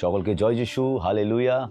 সকলকে জয় যিশু হালে লুইয়া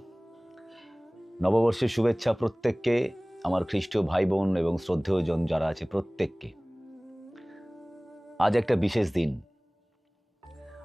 নববর্ষের শুভেচ্ছা প্রত্যেককে, আমার খ্রিস্টীয় ভাই বোন এবং শ্রদ্ধেয়জন যারা আছে প্রত্যেককে। আজ একটা বিশেষ দিন।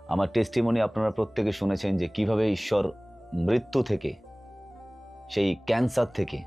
আমার টেস্টিমনি আপনারা প্রত্যেকে শুনেছেন যে কীভাবে ঈশ্বর মৃত্যু থেকে, সেই ক্যান্সার থেকে,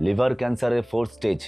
লিভার ক্যান্সারের ফোর্থ স্টেজ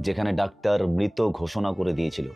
যেখানে ডাক্তার মৃত ঘোষণা করে দিয়েছিল,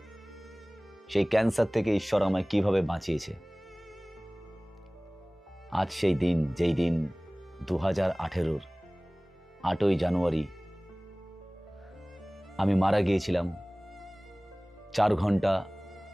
সেই ক্যান্সার থেকে ঈশ্বর আমায় কীভাবে বাঁচিয়েছে। আজ সেই দিন যেই দিন দু হাজার আঠেরোর আটই জানুয়ারি আমি মারা গিয়েছিলাম। চার ঘণ্টা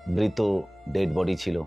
মৃত ডেড বডি ছিল।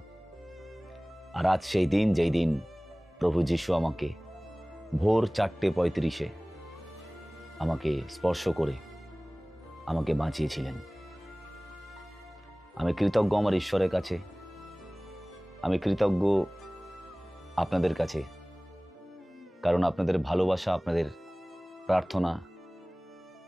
আর আজ সেই দিন যেই দিন প্রভু যিশু আমাকে ভোর চারটে পঁয়ত্রিশে আমাকে স্পর্শ করে আমাকে বাঁচিয়েছিলেন। আমি কৃতজ্ঞ আমার ঈশ্বরের কাছে। আমি কৃতজ্ঞ আপনাদের কাছে। কারণ আপনাদের ভালোবাসা, আপনাদের প্রার্থনা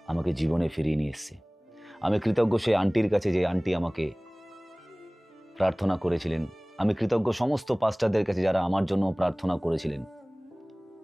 আমাকে জীবনে ফিরিয়ে নিয়ে এসছে। আমি কৃতজ্ঞ সেই আন্টির কাছে যে আন্টি আমাকে প্রার্থনা করেছিলেন। আমি কৃতজ্ঞ সমস্ত পাস্টারদের কাছে যারা আমার জন্য প্রার্থনা করেছিলেন।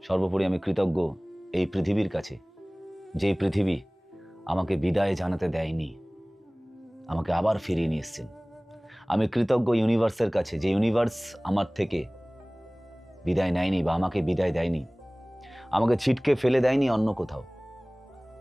সর্বোপরি আমি কৃতজ্ঞ এই পৃথিবীর কাছে, যেই পৃথিবী আমাকে বিদায় জানাতে দেয়নি, আমাকে আবার ফিরিয়ে নিয়ে এসছেন। আমি কৃতজ্ঞ ইউনিভার্সের কাছে, যে ইউনিভার্স আমার থেকে বিদায় নেয়নি বা আমাকে বিদায় দেয়নি। আমাকে ছিটকে ফেলে দেয়নি অন্য কোথাও।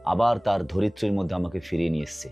আবার তার ধরিত্রীর মধ্যে আমাকে ফিরিয়ে নিয়ে এসছে,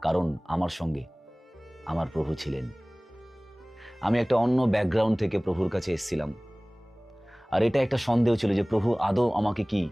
কারণ আমার সঙ্গে আমার প্রভু ছিলেন। আমি একটা অন্য ব্যাকগ্রাউন্ড থেকে প্রভুর কাছে এসেছিলাম। আর এটা একটা সন্দেহ ছিল যে প্রভু আদৌ আমাকে কি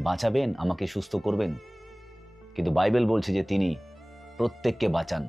বাঁচাবেন, আমাকে সুস্থ করবেন? কিন্তু বাইবেল বলছে যে তিনি প্রত্যেককে বাঁচান।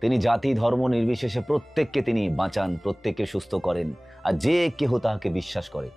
তিনি জাতি, ধর্ম নির্বিশেষে প্রত্যেককে তিনি বাঁচান, প্রত্যেককে সুস্থ করেন। আর যে কেহ তাহাকে বিশ্বাস করে,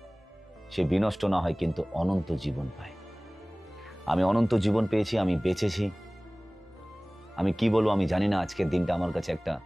সে বিনষ্ট না হয় কিন্তু অনন্ত জীবন পায়। আমি অনন্ত জীবন পেয়েছি, আমি বেঁচেছি। আমি কি বলব আমি জানি না, আজকের দিনটা আমার কাছে একটা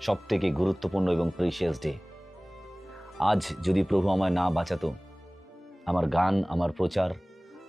সব থেকে গুরুত্বপূর্ণ এবং প্রিসিয়াস ডে আজ যদি প্রভু আমায় না বাঁচাতো, আমার গান, আমার প্রচার,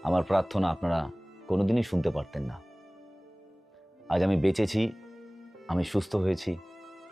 আমার প্রার্থনা আপনারা কোনোদিনই শুনতে পারতেন না। আজ আমি বেঁচেছি, আমি সুস্থ হয়েছি,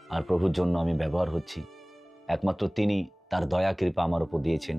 আর প্রভুর জন্য আমি ব্যবহার হচ্ছি। একমাত্র তিনি তার দয়া, কৃপা আমার উপর দিয়েছেন।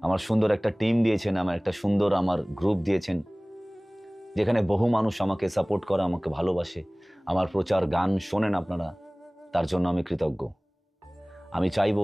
আমার সুন্দর একটা টিম দিয়েছেন, আমার একটা সুন্দর আমার গ্রুপ দিয়েছেন। যেখানে বহু মানুষ আমাকে সাপোর্ট করে, আমাকে ভালোবাসে। আমার প্রচার গান শোনেন আপনারা, তার জন্য আমি কৃতজ্ঞ। আমি চাইব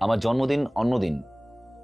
আমার জন্মদিন অন্যদিন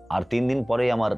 আর তিন দিন পরেই আমার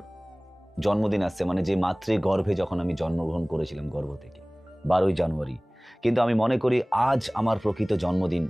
জন্মদিন আসছে মানে যে মাতৃ গর্ভে যখন আমি জন্মগ্রহণ করেছিলাম গর্ভ থেকে, বারোই জানুয়ারি। কিন্তু আমি মনে করি আজ আমার প্রকৃত জন্মদিন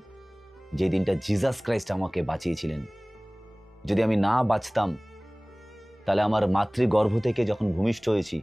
যে দিনটা জিজাস ক্রাইস্ট আমাকে বাঁচিয়েছিলেন। যদি আমি না বাঁচতাম, তাহলে আমার মাতৃগর্ভ থেকে যখন ভূমিষ্ঠ হয়েছি,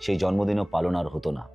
সেই জন্মদিনও পালন আর হতো না।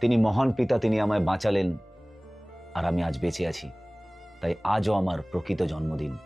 তিনি মহান পিতা, তিনি আমায় বাঁচালেন, আর আমি আজ বেঁচে আছি। তাই আজও আমার প্রকৃত জন্মদিন।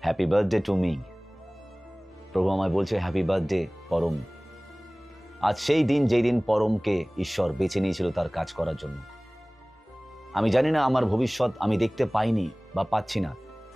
হ্যাপি বার্থডে টু মি প্রভু আমায় বলছে হ্যাপি বার্থডে পরম। আজ সেই দিন, যেই দিন পরমকে ঈশ্বর বেছে নিয়েছিল তার কাজ করার জন্য। আমি জানি না আমার ভবিষ্যৎ আমি দেখতে পাইনি বা পাচ্ছি না,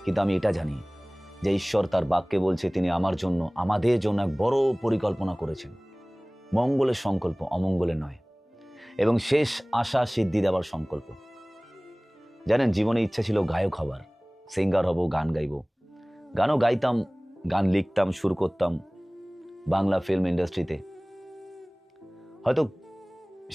কিন্তু আমি এটা জানি যে ঈশ্বর তার বাক্যে বলছে, তিনি আমার জন্য, আমাদের জন্য এক বড় পরিকল্পনা করেছেন। মঙ্গলের সংকল্প অমঙ্গলে নয় এবং শেষ আশা সিদ্ধি দেওয়ার সংকল্প। জানেন, জীবনে ইচ্ছা ছিল গায়ক হবার সিঙ্গার হব, গান গাইব। গানও গাইতাম, গান লিখতাম, সুর করতাম বাংলা ফিল্ম ইন্ডাস্ট্রিতে হয়তো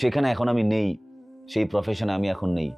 সেখানে এখন আমি নেই, সেই প্রফেশনে আমি এখন নেই।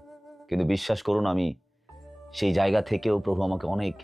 কিন্তু বিশ্বাস করুন আমি সেই জায়গা থেকেও প্রভু আমাকে অনেক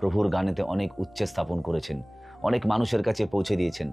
প্রভুর গানেতে অনেক উচ্চে স্থাপন করেছেন, অনেক মানুষের কাছে পৌঁছে দিয়েছেন।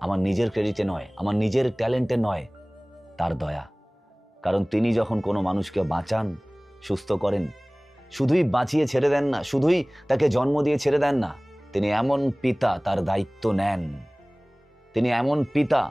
আমার নিজের ক্রেডিটে নয়, আমার নিজের ট্যালেন্টে নয়, তার দয়া। কারণ তিনি যখন কোনো মানুষকে বাঁচান, সুস্থ করেন, শুধুই বাঁচিয়ে ছেড়ে দেন না, শুধুই তাকে জন্ম দিয়ে ছেড়ে দেন না, তিনি এমন পিতা তার দায়িত্ব নেন। তিনি এমন পিতা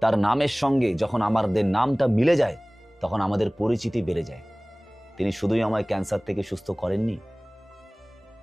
তার নামের সঙ্গে যখন আমাদের নামটা মিলে যায় তখন আমাদের পরিচিতি বেড়ে যায়। তিনি শুধুই আমায় ক্যান্সার থেকে সুস্থ করেননি।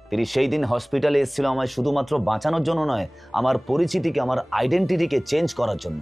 তিনি সেই দিন হসপিটালে এসেছিল আমায় শুধুমাত্র বাঁচানোর জন্য নয়, আমার পরিচিতিকে, আমার আইডেন্টিটিকে চেঞ্জ করার জন্য।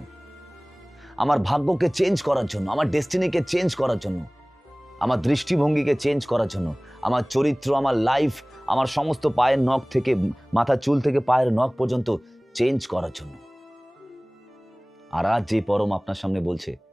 আমার ভাগ্যকে চেঞ্জ করার জন্য, আমার ডেস্টিনিকে চেঞ্জ করার জন্য, আমার দৃষ্টিভঙ্গিকে চেঞ্জ করার জন্য, আমার চরিত্র, আমার লাইফ আমার সমস্ত পায়ের নখ থেকে, মাথা চুল থেকে পায়ের নখ পর্যন্ত চেঞ্জ করার জন্য। আর আজ যে পরম আপনার সামনে বলছে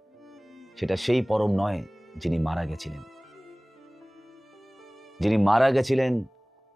সেটা সেই পরম নয় যিনি মারা গেছিলেন। যিনি মারা গেছিলেন,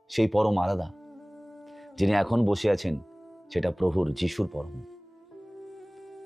সেই পরম আলাদা। যিনি এখন বসে আছেন, সেটা প্রভুর যিশুর পরম।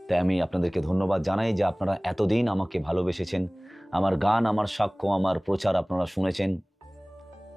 তাই আমি আপনাদেরকে ধন্যবাদ জানাই যে আপনারা এতদিন আমাকে ভালোবেসেছেন। আমার গান, আমার সাক্ষ্য, আমার প্রচার আপনারা শুনেছেন।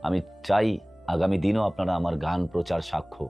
আমি চাই আগামী দিনও আপনারা আমার গান, প্রচার, সাক্ষ্য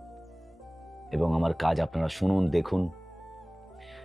এবং আমার কাজ আপনারা শুনুন, দেখুন।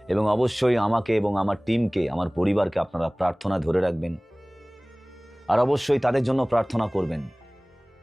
এবং অবশ্যই আমাকে এবং আমার টিমকে, আমার পরিবারকে আপনারা প্রার্থনা ধরে রাখবেন। আর অবশ্যই তাদের জন্য প্রার্থনা করবেন,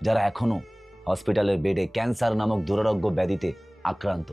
যারা এখনও হসপিটালের বেডে ক্যান্সার নামক দুরারোগ্য ব্যাধিতে আক্রান্ত।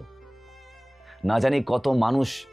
না জানি কত মানুষ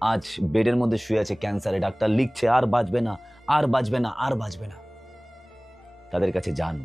আজ বেডের মধ্যে শুয়ে আছে ক্যান্সারে। ডাক্তার লিখছে, আর বাঁচবে না, আর বাঁচবে না, আর বাঁচবে না। তাদের কাছে যান।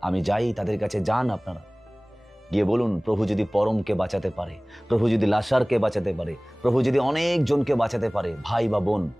আমি যাই, তাদের কাছে যান আপনারা। গিয়ে বলুন, প্রভু যদি পরমকে বাঁচাতে পারে, প্রভু যদি লাসারকে বাঁচাতে পারে, প্রভু যদি অনেক জনকে বাঁচাতে পারে, ভাই বা বোন,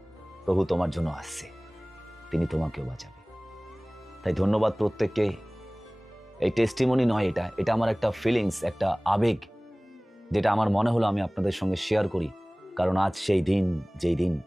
প্রভু তোমার জন্য আসছে। তিনি তোমাকেও বাঁচাবে। তাই ধন্যবাদ প্রত্যেককে। এই টেস্টিমনি নয় এটা এটা আমার একটা ফিলিংস একটা আবেগ, যেটা আমার মনে হলো আমি আপনাদের সঙ্গে শেয়ার করি। কারণ আজ সেই দিন, যেই দিন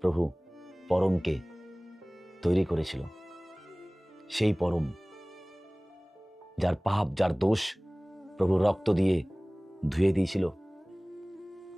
প্রভু পরমকে তৈরি করেছিল। সেই পরম, যার পাপ, যার দোষ প্রভু রক্ত দিয়ে ধুয়ে দিয়েছিল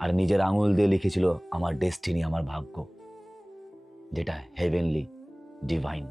আর নিজের আঙুল দিয়ে লিখেছিল, আমার ডেস্টিনি আমার ভাগ্য, যেটা হেভেনলি ডিভাইন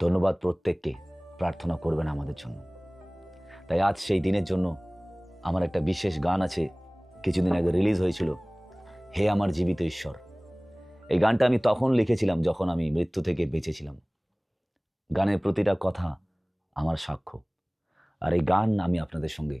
ধন্যবাদ প্রত্যেককে, প্রার্থনা করবেন আমাদের জন্য। তাই আজ সেই দিনের জন্য আমার একটা বিশেষ গান আছে, কিছুদিন আগে রিলিজ হয়েছিল, হে আমার জীবিত ঈশ্বর। এই গানটা আমি তখন লিখেছিলাম, যখন আমি মৃত্যু থেকে বেঁচেছিলাম। গানের প্রতিটা কথা আমার সাক্ষ্য। আর এই গান আমি আপনাদের সঙ্গে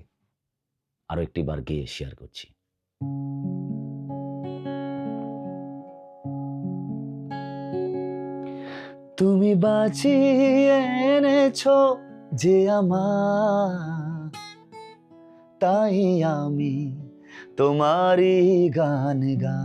আরও একটি বার গিয়ে শেয়ার করছি। তুমি বাঁচিয়ে এনেছো যে আমার, তাই আমি তোমারই গান গা।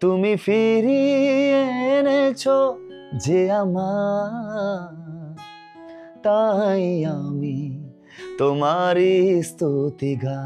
তুমি ফিরিয়ে এনেছো যে আমার তাই আমি তোমারই স্তুতি গা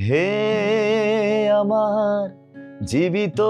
হে আমার জীবিত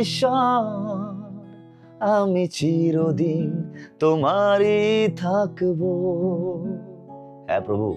ঈশ্বর, আমি চিরদিন তোমারই থাকব। হ্যাঁ প্রভু।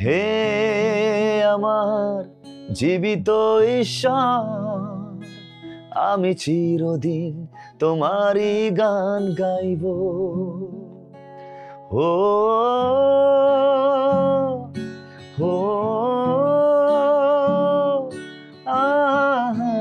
হে আমার জীবিত ঈশ্বর আমি চিরদিন তোমারই গান গাইব আহা।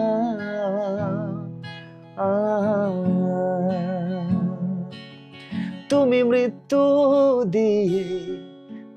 তুমি মৃত্যু দিয়ে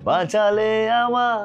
বাঁচালে আমার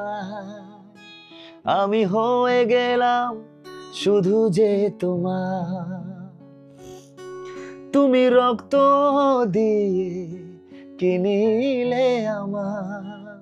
আমি হয়ে গেলাম শুধু যে তোমার। তুমি রক্ত দিয়ে কিনিলে আমার।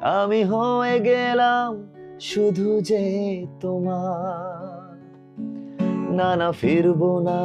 আমি হয়ে গেলাম শুধু যে তোমার। না না, ফিরবো না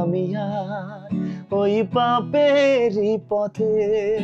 আমি আর ওই পাপেরই পথে।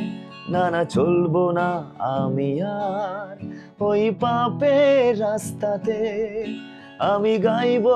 না না, চলবো না আমি আর ওই পাপের রাস্তাতে। আমি গাইব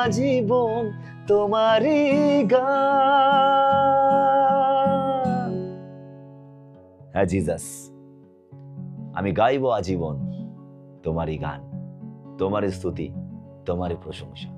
আজীবন তোমারই গান। হ্যাঁ জিজাস, আমি গাইব আজীবন তোমারই গান, তোমারই স্তুতি, তোমারই প্রশংসা।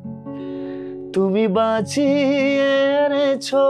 তুমি বাঁচিয়ে এনেছো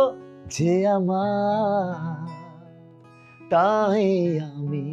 যে আমার, তাই আমি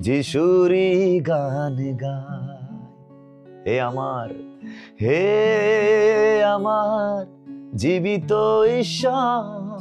যিশুরি গান গাই। হে আমার হে আমার জীবিত ঈশ্বর,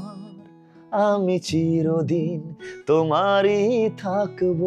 আমি চিরদিন তোমারই থাকব।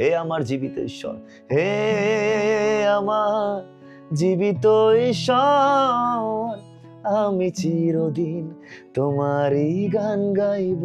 হে আমার জীবিত ঈশ্বর, হে আমার জীবিত ঈশ্বর, আমি চিরদিন তোমারই গান গাইব।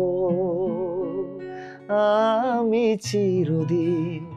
আমি চিরদিন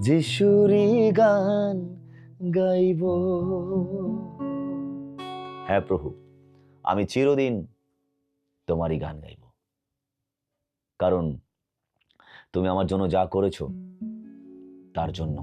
যিশুরি গান গাইব। হ্যাঁ প্রভু, আমি চিরদিন তোমারই গান গাইব। কারণ তুমি আমার জন্য যা করেছ, তার জন্য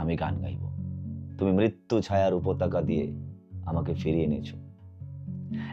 আমি গান গাইব। তুমি মৃত্যু ছায়ার উপত্যকা দিয়ে আমাকে ফিরিয়ে এনেছো।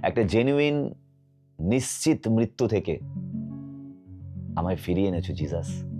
একটা জেনুইন নিশ্চিত মৃত্যু থেকে আমায় ফিরিয়ে এনেছো, জিসাস।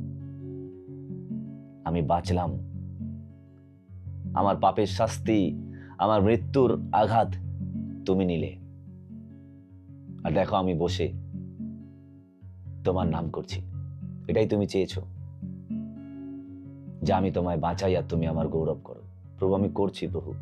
আমি বাঁচলাম। আমার পাপের শাস্তি, আমার মৃত্যুর আঘাত তুমি নিলে। আর দেখো আমি বসে তোমার নাম করছি। এটাই তুমি চেয়েছো। যে আমি তোমায় বাঁচাই আর তুমি আমার গৌরব করো। প্রভু, আমি করছি প্রভু।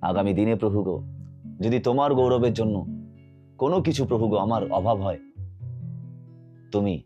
আগামী দিনে প্রভু গো, যদি তোমার গৌরবের জন্য কোনো কিছু প্রভু গো আমার অভাব হয়, তুমি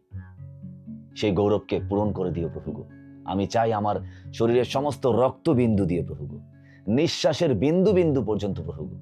সেই গৌরবকে পূরণ করে দিও প্রভু গো। আমি চাই আমার শরীরের সমস্ত রক্তবিন্দু দিয়ে প্রভু গো। নিঃশ্বাসের বিন্দু বিন্দু পর্যন্ত প্রভু গো।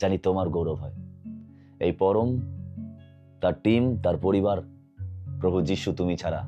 জানি তোমার গৌরব হয়। এই পরম, তার টিম, তার পরিবার, প্রভু যিশু তুমি ছাড়া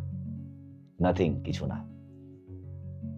নাথিং কিছু না।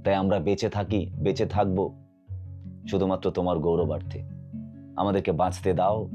তাই আমরা বেঁচে থাকি, বেঁচে থাকব শুধুমাত্র তোমার গৌরবার্থে। আমাদেরকে বাঁচতে দাও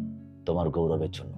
তোমার গৌরবের জন্য।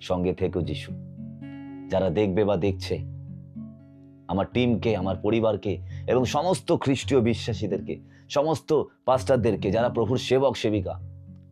সঙ্গে থেকো যিশু। যারা দেখবে বা দেখছে, আমার টিমকে, আমার পরিবারকে এবং সমস্ত খ্রিস্টীয় বিশ্বাসীদেরকে, সমস্ত পাস্টারদেরকে, যারা প্রভুর সেবক, সেবিকা,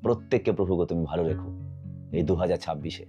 প্রত্যেককে প্রভুকে তুমি ভালো রেখো। এই দু হাজার ছাব্বিশে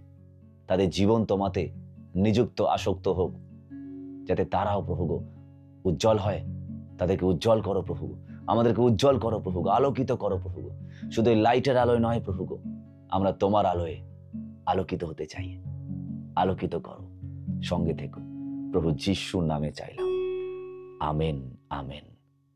তাদের জীবন তোমাতে নিযুক্ত, আসক্ত হোক, যাতে তারাও প্রভুগ উজ্জ্বল হয়। তাদেরকে উজ্জ্বল করো প্রভুগ আমাদেরকে উজ্জ্বল করো প্রভুগ আলোকিত করো প্রভুগ শুধু এই লাইটের আলোয় নয় প্রভুগ আমরা তোমার আলোয় আলোকিত হতে চাই। আলোকিত করো। সঙ্গে থেকো। প্রভু যিশুর নামে চাইলাম। আমেন আমেন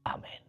আমেন।